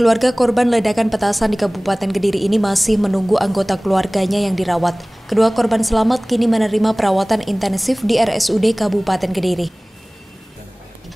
Keluarga korban ledakan petasan di Kabupaten Kediri ini masih menunggu anggota keluarganya yang dirawat. Kedua korban selamat kini menerima perawatan intensif di RSUD Kabupaten Kediri.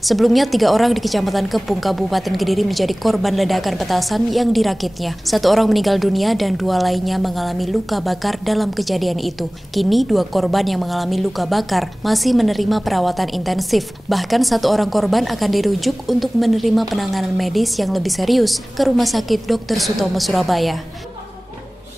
Sebelumnya, tiga orang di Kecamatan Kepung, Kabupaten Kediri menjadi korban ledakan petasan yang dirakitnya. Satu orang meninggal dunia dan dua lainnya mengalami luka bakar dalam kejadian itu. Kini, dua korban yang mengalami luka bakar masih menerima perawatan intensif. Bahkan satu orang korban akan dirujuk untuk menerima penanganan medis yang lebih serius ke Rumah Sakit Dr. Sutomo, Surabaya.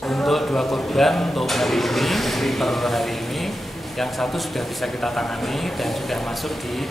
Untuk dua korban untuk hari ini, per hari ini, yang satu sudah bisa kita tangani dan sudah masuk di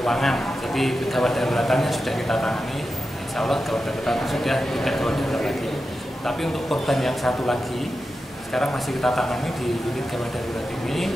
ruangan. Jadi gawat daruratannya sudah kita tangani. Insya Allah gawat darurat sudah tidak gawat darurat lagi. Tapi untuk korban yang satu lagi, sekarang masih kita tangani di unit gawat darurat ini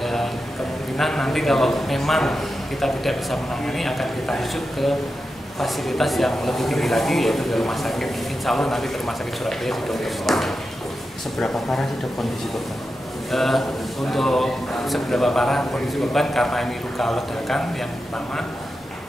dan kemungkinan nanti kalau memang kita tidak bisa menangani akan kita rujuk ke fasilitas yang lebih tinggi lagi yaitu ke rumah sakit insya Allah nanti ke rumah sakit Surabaya di Dokter Seberapa parah sih dok kondisi korban? Uh, untuk seberapa parah kondisi korban karena ini luka ledakan yang pertama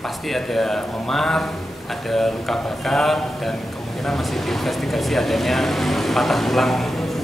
pasti ada memar, ada luka bakar dan kemungkinan masih diinvestigasi adanya patah tulang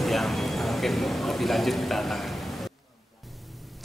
yang mungkin lebih lanjut kita tangani.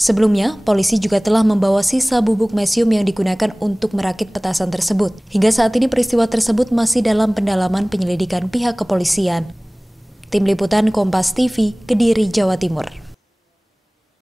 Sebelumnya, polisi juga telah membawa sisa bubuk mesium yang digunakan untuk merakit petasan tersebut. Hingga saat ini peristiwa tersebut masih dalam pendalaman penyelidikan pihak kepolisian. Tim Liputan Kompas TV, Kediri, Jawa Timur.